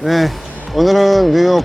네, 오늘은 뉴욕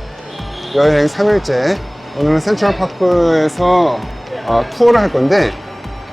여행 3일째. 오늘은 센트럴 파크에서 어, 투어를 할 건데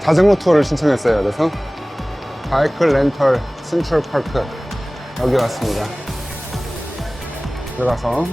자전거 투어를 신청했어요. 그래서 바이크 렌털 센트럴 파크 여기 왔습니다. 들어가서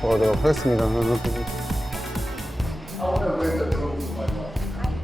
보도록 하겠습니다.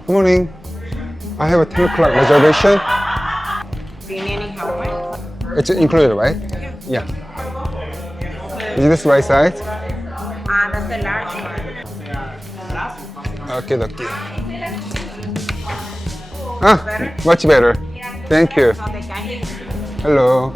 Good morning. I have a 10 o'clock reservation. Remaining how much? It's included, right? Yeah. Is this right side? Ah, that's the large one. Okay, okay. Ah, much better. Thank you. So they got here. Hello.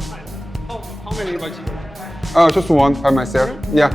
How many much? Oh, just one by myself. Yeah.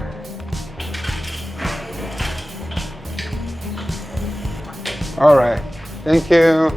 All right. Thank you.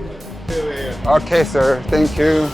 Okay, sir. Thank you.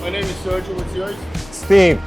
My name is Sergio. What's yours? Steve.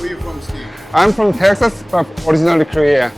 Where you from, Steve? I'm from Texas, but originally Korea.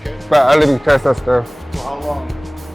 Okay. But I live in Texas though. For how long?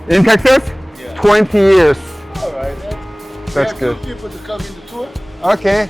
In Texas? Yeah. 20 years. All right. That's we good. two people to come in the tour. Okay.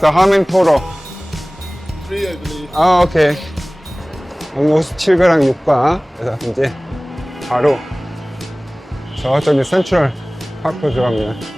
So how many total? Three, I believe. 아, 오케이. 57가랑 6가. 그래서 이제 바로 저쪽 이제 센트럴 파크 들어갑니다.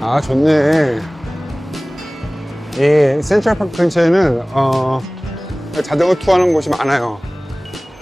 아, 좋네. 이 센트럴 파크 근처에는 어, 자전거 투어하는 곳이 많아요.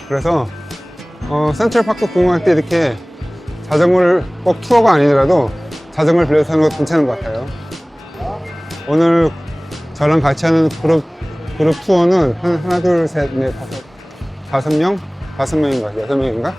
그래서 어, 센트럴 파크 구경할 때 이렇게 자전거를 꼭 투어가 아니더라도 자전거를 빌려서 하는 것도 괜찮은 것 같아요. 오늘 저랑 같이 하는 그룹, 그룹 투어는 한, 하나, 둘, 셋, 넷, 다섯, 다섯 명? 다섯 명인가? 여섯 명인가?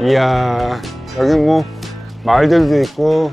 이야, 여기 뭐, 마을들도 있고,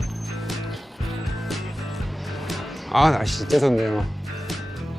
아, 날씨 진짜 좋네요.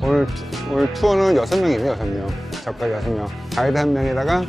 오늘, 투- 오늘 투어는 여섯 명이네요, 여섯 명. 저까지 여섯 명. 가이드 한 명에다가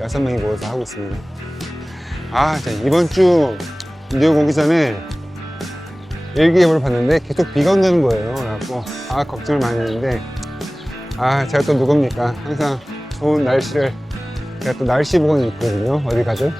여섯 명이 모여서 하고 있습니다. 아, 자, 이번 주 뉴욕 오기 전에 일기예보를 봤는데 계속 비가 온다는 거예요. 그래갖고, 아, 걱정을 많이 했는데, 아, 제가 또 누굽니까? 항상 좋은 날씨를, 제가 또 날씨 보고는 있거든요. 어디 가든.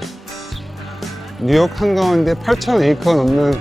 뉴욕 한가운데 8,000 에이커 넘는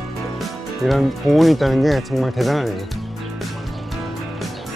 이런 공원이 있다는 게 정말 대단하네요.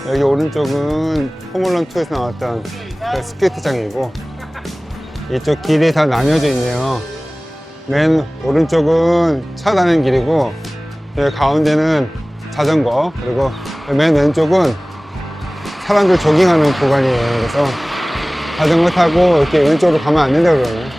여기 오른쪽은 포물런 2에서 나왔던 그 스케이트장이고, 이쪽 길이 다 나뉘어져 있네요. 맨 오른쪽은 차 다니는 길이고, 여기 가운데는 자전거, 그리고 맨 왼쪽은 사람들 조깅하는 구간이에요. 그래서 자전거 타고 이렇게 왼쪽으로 가면 안 된다고 그러네.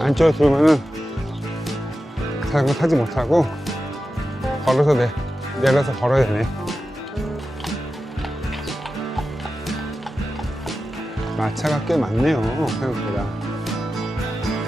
안쪽으로 들어오면은 자전거 타지 못하고 걸어서 내, 내려서 걸어야 되네. 마차가 꽤 많네요 생각보다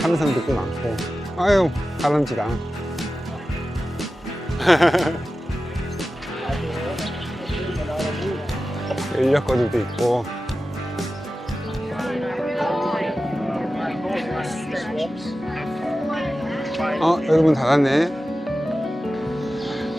사람도 꽤 많고 아유 다람쥐가 인력 거들도 있고 어문 닫았네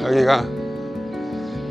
여기가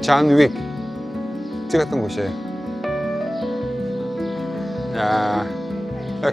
존윅 찍었던 곳이에요 야,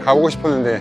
가보고 싶었는데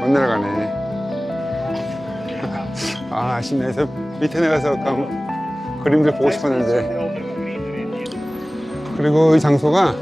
못 내려가네. 아, 아쉽네. 저 밑에 내려서 감- 그림들 보고 싶었는데. 그리고 이 장소가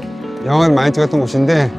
영화를 많이 찍었던 곳인데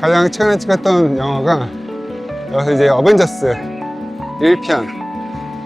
가장 최근에 찍었던 영화가 여기서 이제 어벤져스 1편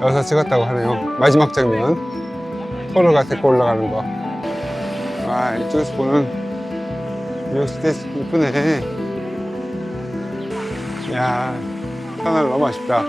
여기서 찍었다고 하네요. 마지막 장면. 토르가 데리고 올라가는 거. 와, 이쪽에서 보는 뉴욕 시티 이쁘네. 야, 하늘 너무 아쉽다.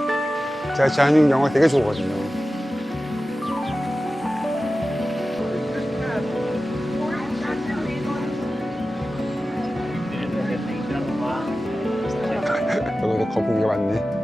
제가 제한육 영화 되게 좋아하거든요. 거북이가 많네.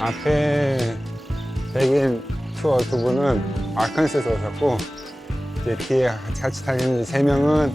앞에 백인 투어 두 분은 아칸스에서 오셨고 이제 뒤에 같이, 다니는 이세 명은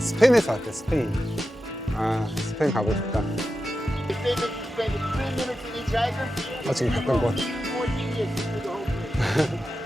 스페인에서 왔대 스페인 아 스페인 가고 싶다. 아, 지금 갔던 곳.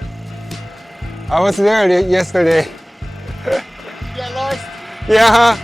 I was there ye- yesterday. Get lost? Yeah,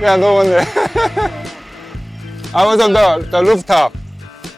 yeah, no wonder. I was on the, the rooftop.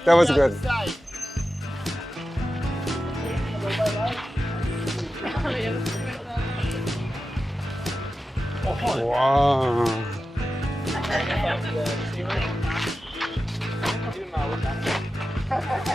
That was Get good. outside. 와.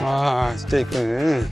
아, 진짜 이쁘네.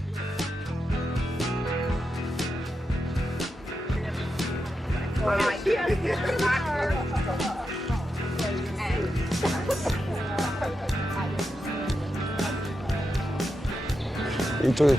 이쪽에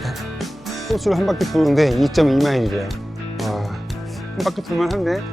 호수를 한 바퀴 도는데 2.2마일이래요. 와, 한 바퀴 돌만 한데?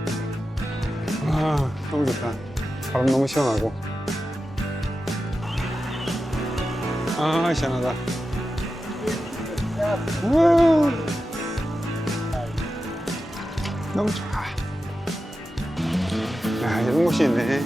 아, 너무 좋다. 바람 너무 시원하고. 아, 시원하다. 우와. 너무 좋아. 야, 이런 곳이 있네.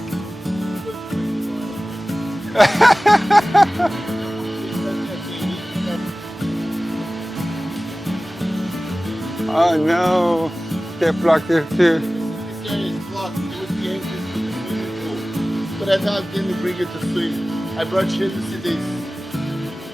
Oh no, get blocked here too. This area is blocked. It was the entrance to the swimming pool. But I thought I didn't bring it to swim. I brought you here to see this.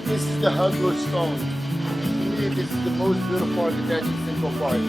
This is the Hugler stone. To me, this is the most beautiful architecture in Central Park.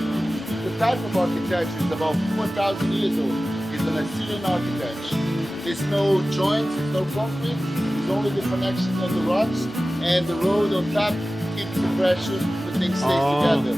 The type of architecture is about 4,000 years old. An Assyrian architecture. There's no joints, there's no concrete. There's only the connections of the rocks and the road on top keeps the pressure, the thing stays Oh. Ah. together.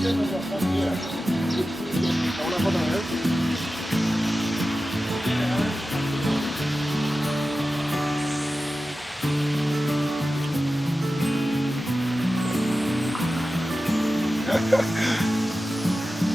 There's a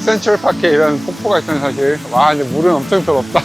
센트럴 파크에 이런 폭포가 있다는 사실. 와, 근데 물은 엄청 더럽다.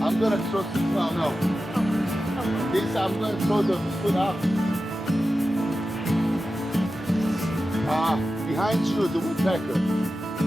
I'm gonna throw no no. This I'm gonna throw the foot up. Ah, behind you the woodpecker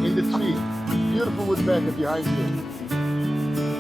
in the tree. Beautiful woodpecker behind you.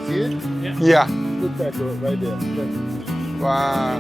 See it? 이야. Woodpecker right there. Look. 와,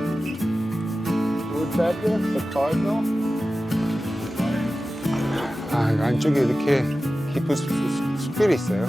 Woodpecker, the cardinal. 아, 안쪽에 이렇게 깊은 숲, 숲, 숲길이 있어요.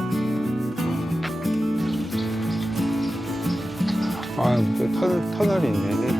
아, 또 터널, 터널이 있네.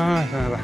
Ay, sana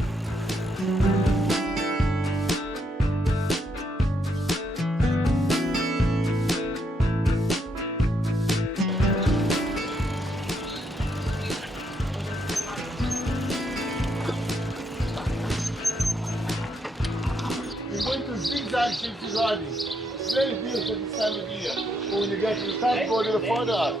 to zigzag shaped driving. It's very beautiful this time of year. But when you get to the top, go to the further door,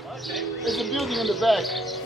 There's a building in the back.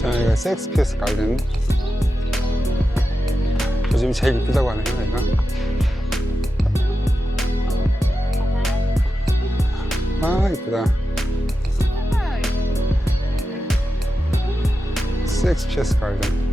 저희가 섹스피어스 가든. 요즘 제일 이쁘다고 하네요, 얘가. 아, 이쁘다. 섹스피어스 가든.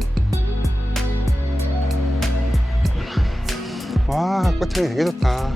와, 꽃향기 되게 좋다.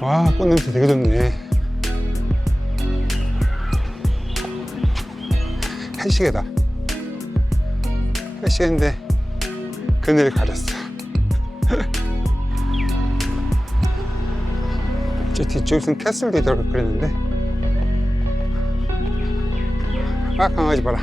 와, 꽃 냄새 되게 좋네. 해시계다. 해시계인데 그늘을 가렸어. 저 뒤쪽에 무슨 캐슬도 있다고 그랬는데. 아, 강아지 봐라.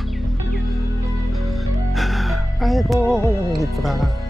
아이고, 이쁘다.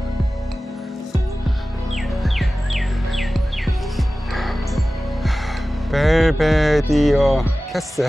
벨베디어 캐슬.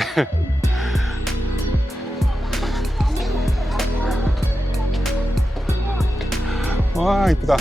와 이쁘다.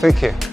땡큐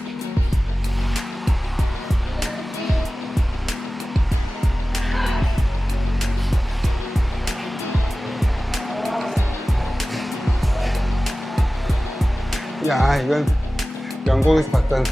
야, 이건 영국에서 봤던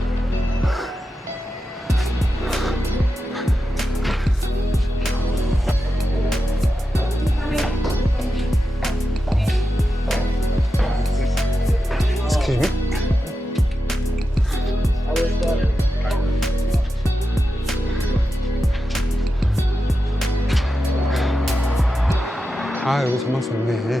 정말 좋네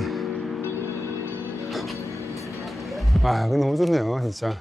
아 여기 너무 좋네요 진짜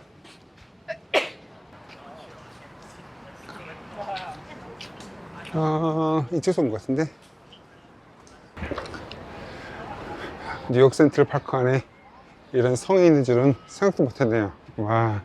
아 이쪽에서 온 것 같은데 뉴욕 센트럴 파크 안에 이런 성이 있는 줄은 생각도 못했네요 와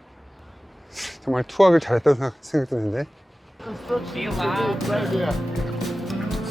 정말 투어하길 잘했다는 생각, 생각 드는데.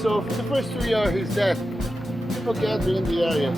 So the first two years, he's dead. People gathering in the area,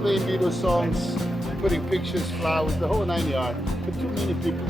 playing Beatles songs, putting pictures, flowers, the whole nine yards. But too many people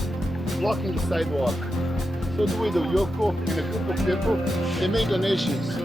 blocking the sidewalk. So the widow Yoko and a group of people, they made donations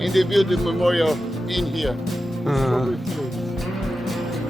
and they built a memorial in here. Fields.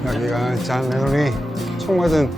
여기가 잔 레논이 총 맞은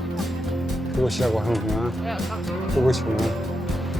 그곳이라고 하는구나. 그곳이구나.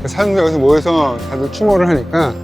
사람들 여기서 모여서 다들 추모를 하니까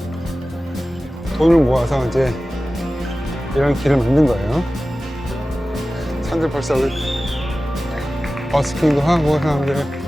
돈을 모아서 이제 이런 길을 만든 거예요. 사람들 벌써 여기 버스킹도 하고 사람들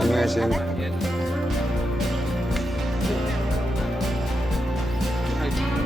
안녕하세요.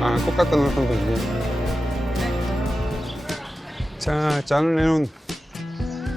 아, 꽃 갖다 놓을 정도 있네. 자, 잔 레논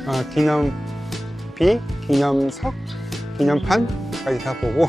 아, 기념비, 기념석, 기념판까지 다 보고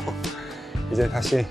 이제 다시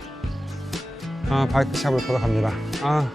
아, 바이크샵으로 돌아갑니다. 아,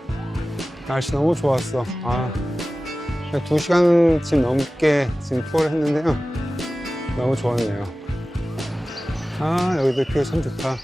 날씨 너무 좋았어. 아, 두 시간 지금 넘게 지금 투어를 했는데요. 너무 좋았네요. 아, 여기도 뷰 참 좋다.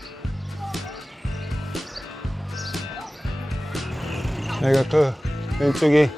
여기가 그 왼쪽이.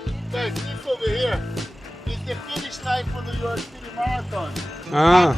아,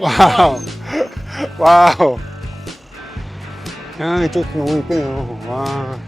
와우, 와우. 야, 이쪽 너무 이쁘네요. 와.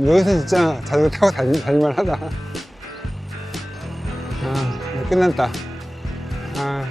여기서 진짜 자전거 타고 다니, 다닐만 하다. 아, 끝났다. 아.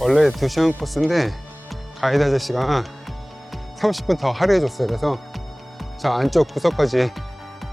원래 2시간 코스인데, 가이드 아저씨가 30분 더 할애해 줬어요. 그래서 저 안쪽 구석까지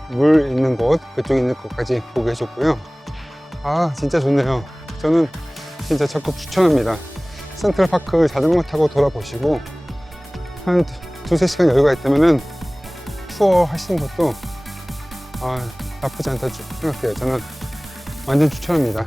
물 있는 곳, 그쪽 있는 곳까지 보게 해줬고요. 아 진짜 좋네요. 저는 진짜 적극 추천합니다. 센트럴파크 자전거 타고 돌아보시고 한 두세 시간 여유가 있다면은 투어 하시는 것도 아, 나쁘지 않다 생각해요. 저는 완전 추천합니다.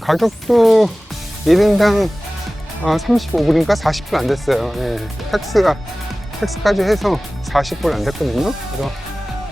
가격도 1인당 아, 35불인가 40불 안 됐어요. 예, 텍스가 텍스까지 해서 40불 안 됐거든요. 그래서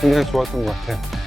굉장히 좋았던 것 같아요